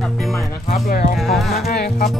กับปีใหม่นะครับเลยเอาของมาให้ครับ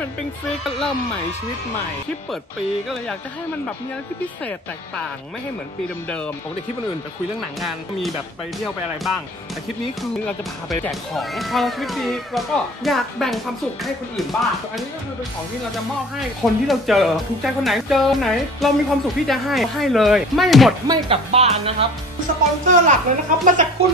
เป็นปิงฟรีก็เริ่มใหม่ชีวิตใหม่ที่เปิดปีก็เลยอยากจะให้มันแบบมีอะไรที่พิเศษแตกต่าง ไม่ให้เหมือนปีเดิมๆปกติคลิปอื่นจะคุยเรื่องหนังงานมีแบบไปเที่ยวไปอะไรบ้าง แต่คลิปนี้คือเราจะพาไปแจกของพอเราชีวิตดีเราก็อยากแบ่งความสุขให้คนอื่นบ้างอันนี้ก็คือเป็นของที่เราจะมอบให้คนที่เราเจอถูกใจคนไหนเจอไหน เรามีความสุขที่จะให้ให้เลย ไม่หมดไม่กลับบ้านนะครับ สปอนเซอร์หลักเลยนะครับ มาจากคุณ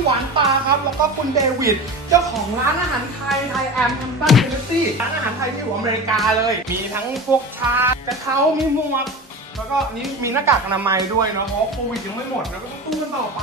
หวานตาครับ แล้วก็คุณเดวิด เจ้าของร้านอาหารไทยไทยแอมทัมตันเทนเนสซีร้านอาหารไทยที่อยู่อเมริกาเลย มีทั้งพวกชากระเขามีหมวกแล้วก็นี่มีหน้ากากอนามัยด้วยเนาะเพราะโควิดยังไม่หมดนะก็ต้องตู้กันต่อไป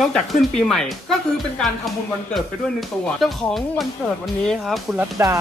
นอกจากขึ้นปีใหม่ ก็คือเป็นการทำบุญวันเกิดไปด้วยในตัว เจ้าของวันเกิดวันนี้ครับ คุณรัตดา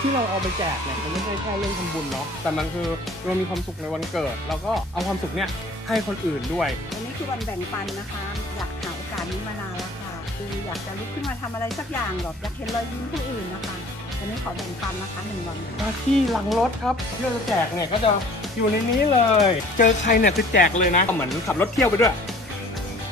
ที่เราเอาไปแจกเนี่ยมันไม่ใช่แค่เรื่องทำบุญเนาะแต่มันคือเรามีความสุขในวันเกิด แล้วก็เอาความสุขเนี่ยให้คนอื่นด้วย วันนี้คือวันแบ่งปันนะคะ อยากหาโอกาสนี้มานานแล้วค่ะคืออยากจะลุกขึ้นมาทำอะไรสักอย่างแบบอยากเห็นรอยยิ้มผู้อื่นนะคะวันนี้ขอแบ่งปันนะคะหนึ่งวันมาที่หลังรถครับที่เราจะแจกเนี่ยก็จะอยู่ในนี้เลย เจอใครเนี่ยคือแจกเลยนะเหมือนขับรถเที่ยวไปด้วย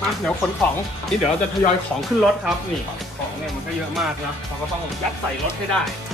มาเดี๋ยวขนของนี่เดี๋ยวเราจะทยอยของขึ้นรถครับนี่ของเนี่ยมันก็เยอะมากนะเราก็ต้องยัดใส่รถให้ได้แล้วก็จะอ่า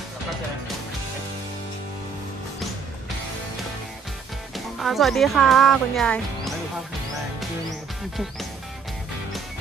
สวัสดีค่ะคุณยายให้ดูภาพแข็งแรงขึ้น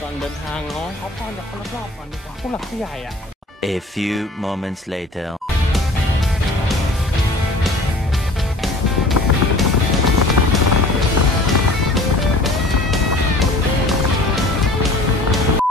ก่อนเดินทางเนาะขอพรจากคนรอบๆก่อนดีกว่าผู้หลักผู้ใหญ่อะ A few moments later.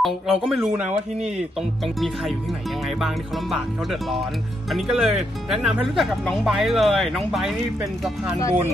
เราเราก็ไม่รู้นะว่าที่นี่ตรงตรงมีใครอยู่ที่ไหนยังไงบ้างที่เขาลำบากที่เขาเดือดร้อน อันนี้ก็เลยแนะนำให้รู้จักกับน้องไบร์ทเลย น้องไบร์ทนี่เป็นสะพานบุญ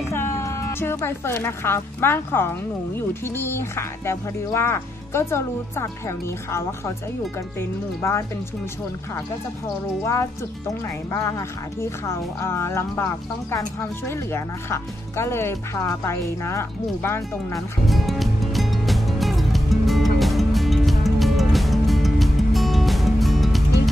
ชื่อใบเฟิร์นนะคะ บ้านของหนูอยู่ที่นี่ค่ะ แต่พอดีว่าก็จะรู้จักแถวนี้ค่ะ ว่าเขาจะอยู่กันเป็นหมู่บ้านเป็นชุมชนค่ะ ก็จะพอรู้ว่าจุดตรงไหนบ้างอะค่ะ ที่เขาอ่าลำบากต้องการความช่วยเหลือนะคะ ก็เลยพาไปนะหมู่บ้านตรงนั้นค่ะ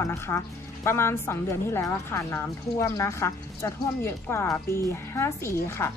อนก่อนนะคะ ประมาณ 2 เดือนที่แล้วอะค่ะน้ำท่วมนะคะ จะท่วมเยอะกว่าปี 54 ค่ะ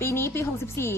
ปีนี้ปี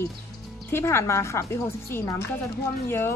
64 ที่ผ่านมาค่ะปี 64 น้ำก็จะท่วมเยอะ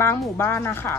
บางหมู่บ้านนะคะ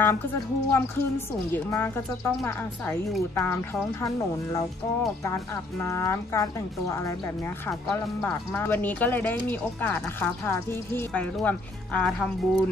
น้ำก็จะท่วมขึ้นสูงเยอะมากก็จะต้องมาอาศัยอยู่ตามท้องถนน แล้วก็การอาบน้ำการแต่งตัวอะไรแบบนี้ค่ะ ก็ลำบากมากวันนี้ก็เลยได้มีโอกาสนะคะ พาพี่ๆไปร่วมอ่าทำบุญ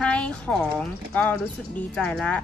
ให้ของก็รู้สึกดีใจและ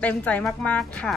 เต็มใจมาก ๆ ค่ะ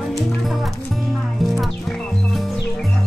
วันนี้มาสวัสดีปีใหม่ค่ะมาขอพรคุณลุงนะคะ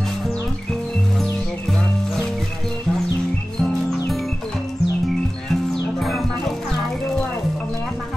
เอามาให้ท้ายด้วยเอาแมสมา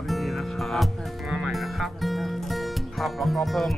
ลสุขภาพดีๆนะครับมาใหม่นะครับ ครับแล้วก็เพิ่ม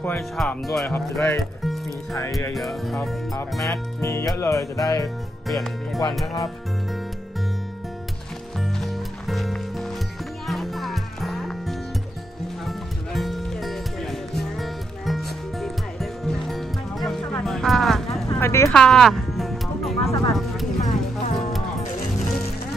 ถ้วยชามด้วยครับ จะได้มีใช้เยอะๆครับครับแมสมีเยอะเลยจะได้เปลี่ยนทุกวันนะครับเนี่ยค่ะจะได้เจอเจอนะปีใหม่ด้วยนะมาเยี่ยมสวัสดีค่ะนะสคะวัสดีค่ะพวกหนูมาสวัสดีปีใหม่ค่ะ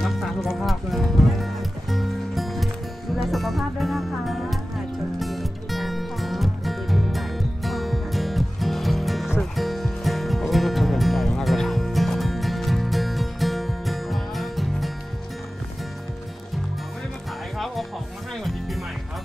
รักษาสุขภาพด้วยนะครับดูแล สุขภาพด้วยนะคะค่ะชนดีนะคะปีใหม่โอ้ยน่าสนใจมากเลยเราไม่ได้มาขายครับเอาของมาให้วันดีปีใหม่ครับ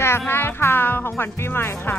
แจกให้ค่ะของขวัญปีใหม่ค่ะ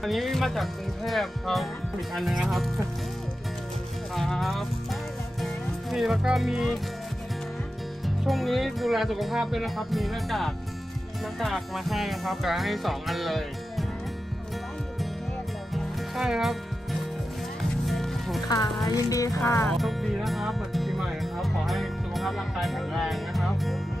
อันนี้มาจากกรุงเทพครับอีกอันหนึงนะครับ ครับนี่แล้วก็มี ช่วงนี้ดูแลสุขภาพด้วยนะครับ มีหน้ากากหน้ากากมาให้ครับก็ให้สองอันเลย ใช่ครับค่ะยินดีค่ะโชคดีนะครับเปิดปีใหม่ครับ ขอให้สุขภาพร่างกายแข็งแรงนะครับ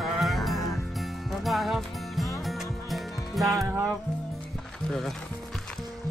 ครับบ๊ายบายครับ ได้ครับเออ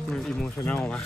มัน emotional มาก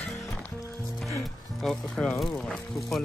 เออเออทุกคน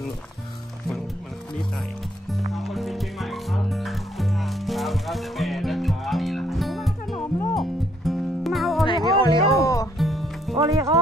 เหมือนเหมือนดีใจครับ โอริโอ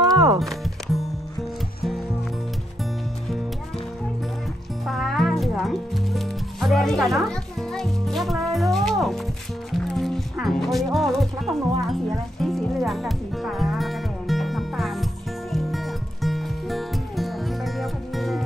ฟ้าเหลือง เอาแดงดีกว่าเนาะเลือกเลยลูกอะโอริโอลูกแล้วของหนูอะเสีอะไรสีสีเหลืองกับสีฟ้าแล้วก็แดงน้ำตาลใบเดียวพอดีเลย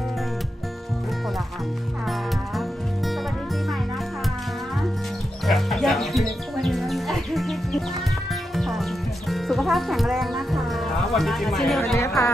ลูกคนละอันค่ะสวัสดีปีใหม่นะคะยังค่ะ สุขภาพแข็งแรงนะคะ ครับสวัสดีปีใหม่สวัสดีค่ะ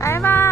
บ๊ายบายบ๊าย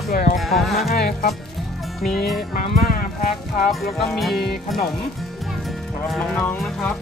ครับเลยเอาของมาให้ครับ มีมาม่าแพ็คครับ แล้วก็มีขนมสำหรับน้องๆนะครับ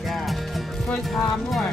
ช่วยชามด้วย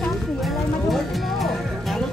ชอบสีอะไรมาดูสิลูก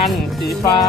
อันสีฟ้า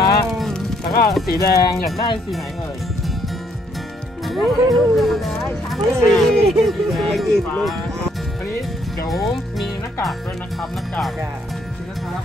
แล้วก็สีแดงอยากได้สีไหนเอ่ยสีแดงสีฟ้าอันนี้เดี๋ยวมีหน้ากากด้วยนะครับหน้ากากนี่นะครับ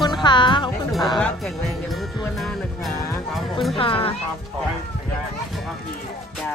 คุณค่ะขอบคุณค่ะแข็งแรงกันทั่วหน้านะคะครับผมขอบคุณค่ะครับขอให้แข็งแรงสุขภาพดีจ้า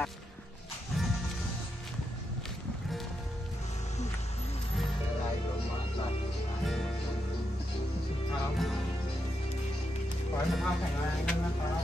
ครับขอให้สุขภาพแข็งแรงกันนะครับ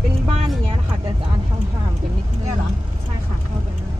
เป็นบ้านอย่างเงี้ยนะคะแต่จะอันห่างๆกันนิดนึงเนี่ยเหรอ ใช่ค่ะเข้าไปเลย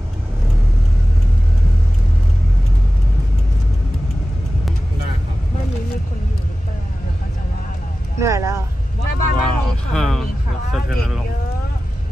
ได้ครับ บ้า นนี้มีคนอยู่หรือเปล่าเดี๋ยวเขาจะว่าเราเหนื่อยแล้วบ้านบ้านบ้านนี้ค่ะบ้านนี้ค่ะสะเทือนอารมณ์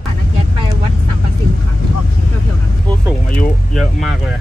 ผ่านนักแก๊สไปวัดสัมปสิวค่ะออกแถวๆนั้นผู้สูงอายุเยอะมากเลย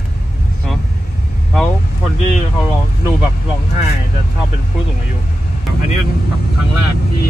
เนาะแล้วคนที่เขาร้องดูแบบร้องไห้จะชอบเป็นผู้สูงอายุ อันนี้เป็นแบบครั้งแรกที่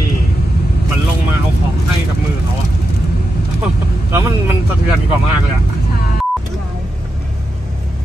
มันลงมาเอาของให้กับมือเขาอะ แล้วมันมันสะเทือนกว่ามากเลยอะ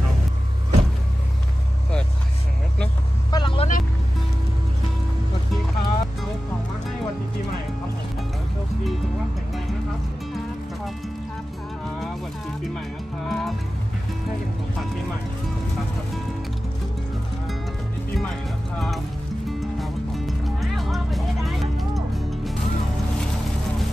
เอาเปิดถังเล็กเนาะ ฝรั่งร ถเนี่ยสวัสดีครับเอาของมาให้วันดีปีใหม่ครับผมแล้วโชคดีสุขภาพแข็งแรงนะครับครับครับคครับสวัสดีปีใหม่นะครับให้เป็นของขวัญปีใหม่ครับ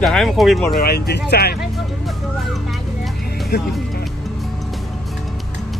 อยากให้มันโควิดหมดไปจริงๆใช่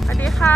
สวัสดีค่ะ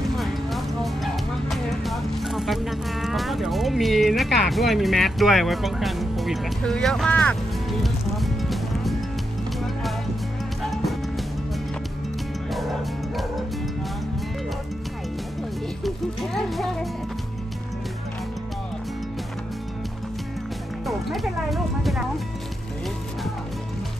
ปีใหม่ครับเอาของมาให้นะครับขอบคุณนะคะแล้วก็เดี๋ยวมีหน้ากากด้วยมีแมสด้วยไว้ป้องกันโควิดนะถือเยอะมากลูกไม่เป็นไรลูกไม่เป็นไร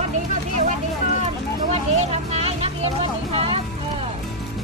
วัสดีค่ะพี่วัสดีค่ะสวัสดีทำไงนักเรียนวัสดีครับเออ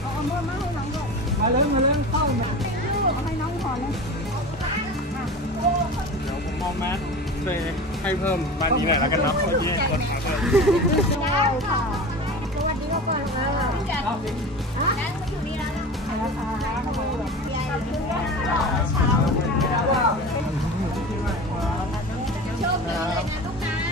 เอาเอามือมาให้น้องก่อนมาเริ่มมาเริ่มเข้ามาเอาให้น้องก่อนนะเดี๋ยวผมมองแมสเซให้เพิ่มบ้านนี้หน่อยแล้วกันนะเมื่อกี้คนขาเลย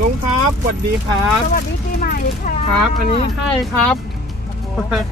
ลุงครับสวัสดีครับ สวัสดีปีใหม่ค่ะครับ อันนี้ให้ครับ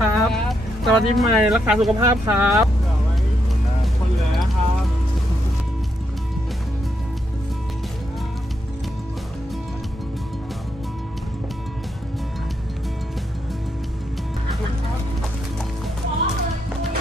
ครับ สวัสดีใหม่รักษาสุขภาพครับคนเหลือครับ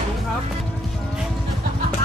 ลุงครับ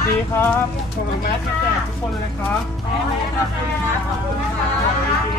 ดีครับผมแมสมาแจกทุกคนเลยครับแมสขอบคุณครับขอบคุณครั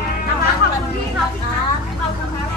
บ นะคะขอบคุณพี่เขาพี่ครับขอบคุณครับ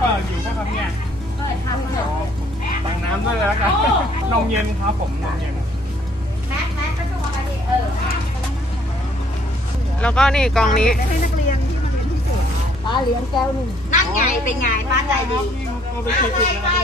เปิดอยู่ใช่ครับเนี่ยเปิดครับตังน้ำด้วยแล้วกันนมเย็นครับผมนมเย็นแล้วก็นี่กองนี้ให้นักเรียนที่มาเรียนพิเศษป้าเลี้ยงแก้วหนึ่งนั่นไงเป็นไงป้าใจดีก็ไปฉีดติดแล้ว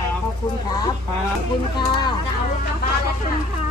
ครับขอบคุณครับครับขอบคุณค่ะเอาลูกกลับบ้านขอบคุณค่ะ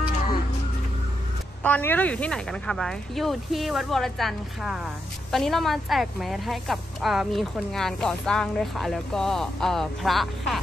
ตอนนี้เราอยู่ที่ไหนกันคะไบร์ทอยู่ที่วัดวรจันทร์ค่ะ ตอนนี้เรามาแจกแมสให้กับเอ่อมีคนงานก่อสร้างด้วยค่ะ แล้วก็เอ่อพระค่ะ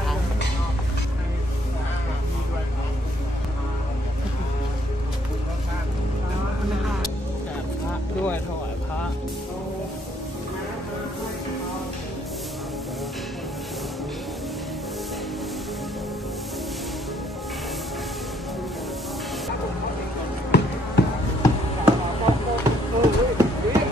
แจกพระด้วยถวายพระ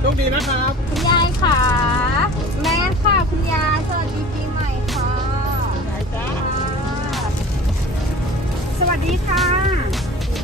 โชคดีนะครับ คุณยายค่ะ แม่ค่ะ คุณยายสวัสดีปีใหม่ค่ะจ้าสวัสดีค่ะ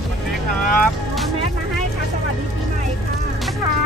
สวัสดีครับเอาแมสมาให้ค่ะ สวัสดีปีใหม่ค่ะนะคะ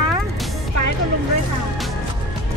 ไปคุณลุงด้วยค่ะ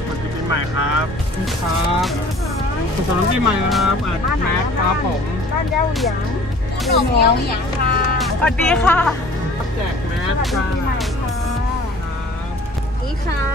สวัสดีปีใหม่ครับครับสุขสันต์ปีใหม่นะครับอะบ้านไหนแมสนะครับผมบ้านเย้าเหลียงหนมเยี่ยวเหยียงค่ะสวัสดีค่ะแจกแมสสวัสดีค่ะ นี่ค่ะ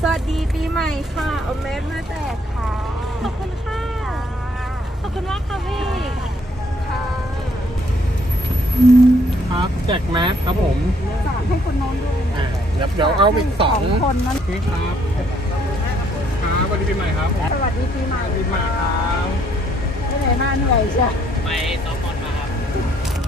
สวัสดีปีใหม่ค่ะเอาแมสมาแจกค่ะ ขอบคุณค่ะ ขอบคุณมากค่ะพี่ ค่ะ ครับแจกแมสครับผมฝากให้คนโน้นด้วยอ่าเดี๋ยวเดี๋ยวเอาอีกสองคนนั้นนี่ครับครับสวัสดีปีใหม่ครับ สวัสดีปีใหม่สวัสดีปีใหม่ครับไปไหนมาเหนื่อยจ้ะ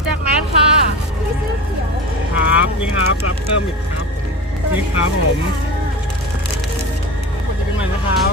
แจกแมสค่ะพี่เสื้อเขียว ครับนี่ครับรับเพิ่มอีกครับ นี่ครับผมสวัสดีปีใหม่นะครับ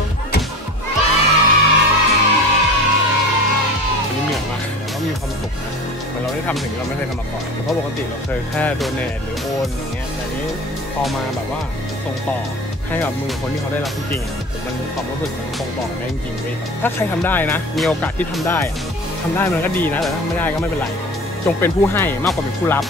มีเหนื่อยมากแต่ก็มีความสุขนะเหมือนเราได้ทำสิ่งที่เราไม่เคยทำมาก่อนเพราะปกติเราเคยแค่โดเนทหรือโอนอย่างเงี้ยแต่นี้พอมาแบบว่าส่งต่อให้กับมือคนที่เขาได้รับจริงๆมันความรู้สึกมันส่งต่อได้จริงๆเว้ยถ้าใครทำได้นะ มีโอกาสที่ทำได้อะทำได้มันก็ดีนะแต่ถ้าทำไม่ได้ก็ไม่เป็นไร จงเป็นผู้ให้มากกว่าเป็นผู้รับ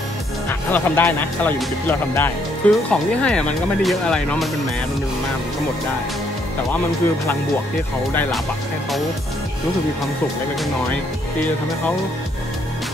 อะถ้าเราทำได้นะ ถ้าเราอยู่ในจุดที่เราทำได้ คือของที่ให้อะมันก็ไม่ได้เยอะอะไรเนาะมันเป็นแมสมันดึงมากมันก็หมดได้ แต่ว่ามันคือพลังบวกที่เขาได้รับอะให้เขารู้สึกมีความสุขเล็กๆน้อยๆที่จะทำให้เขา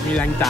มีแรงใจ